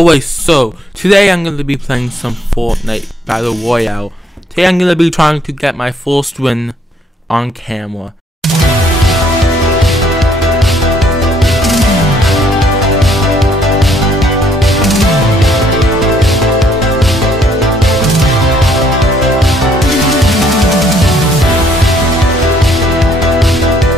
Always so, today I'm going to be playing some Fortnite Battle Royale. Today I'm going to be trying to get my first win on camera.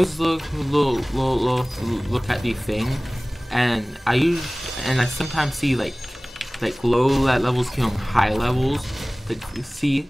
Always look look, look look at the thing, and I use and I sometimes see like like low levels killing high levels. Like see,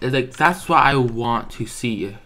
like that's what I want to see.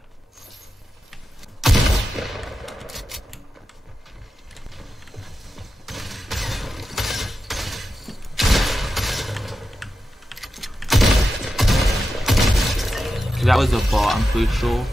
That was a bot, I'm pretty sure.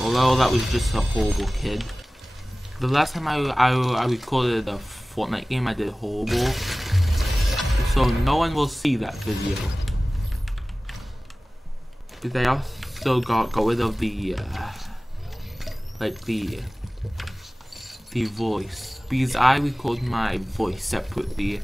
Although that was just a horrible kid. The last time I, I, I recorded a Fortnite game, I did horrible. So no one will see that video. Because I also got, got rid of the, uh, like the, the voice. Because I record my voice separately.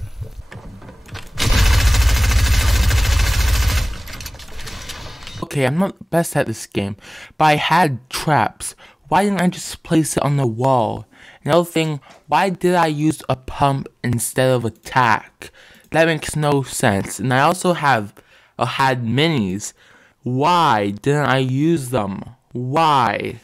Okay, I'm not the best at this game, but I had traps. Why didn't I just place it on the wall? Another thing, why did I use a pump instead of attack? That makes no sense. And I also have uh, had minis. Why didn't I use them? Why?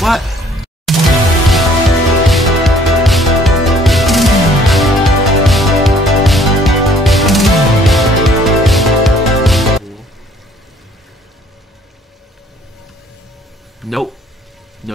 What?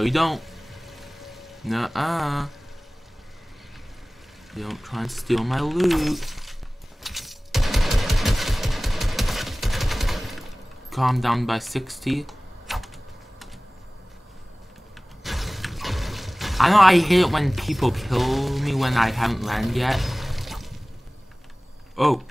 No, you don't. Nuh-uh. You don't try and steal my loot. Calm down by 60. I know I hate it when people kill me when I haven't landed yet. Oh.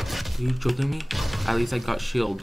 Are you joking me? At least I got shield.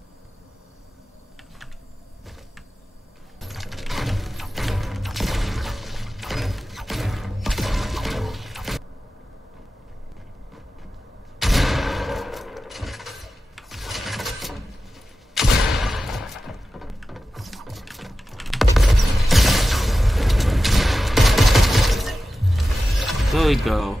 We go.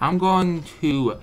I'm going to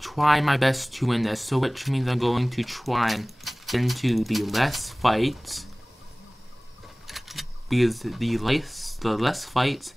try my best to win this, so which means I'm going to try and into the less fights because the less the less fights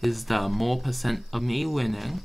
is the more percent of me winning.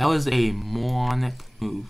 That was a moronic move.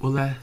Well, that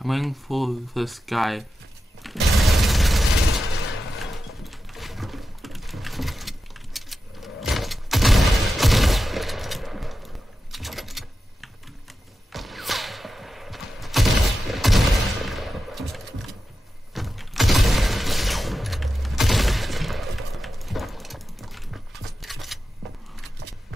I'm waiting for this guy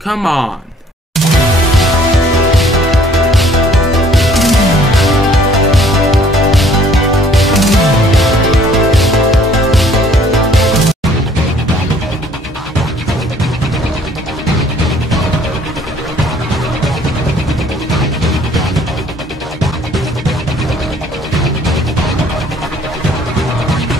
Come on.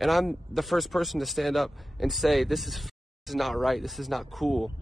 And I'm the first person to stand up and say, this is, this is not right. This is not cool.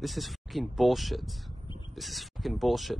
This is fucking bullshit. This is fucking bullshit.